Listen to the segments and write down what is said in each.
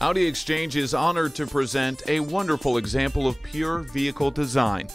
Audi Exchange is honored to present a wonderful example of pure vehicle design.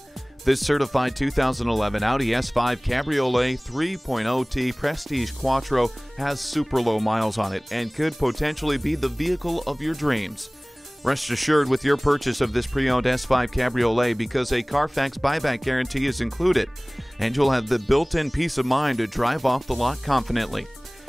This certified 2011 Audi S5 Cabriolet 3.0T Prestige Quattro has super low miles on it and could potentially be the vehicle of your dreams. Rest assured with your purchase of this pre owned S5 Cabriolet because a Carfax buyback guarantee is included, and you'll have the built in peace of mind to drive off the lot confidently.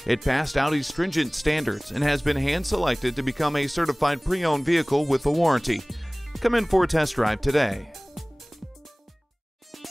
It passed Audi's stringent standards and has been hand selected to become a certified pre owned vehicle with a warranty. Come in for a test drive today.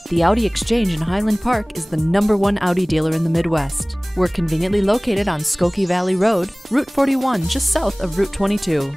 The Audi Exchange in Highland Park is the number one Audi dealer in the Midwest. We're conveniently located on Skokie Valley Road, Route 41, just south of Route 22.